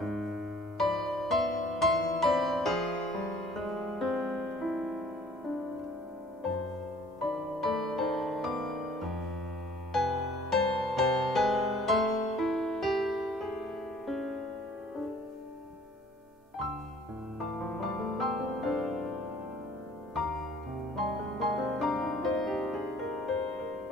Bye.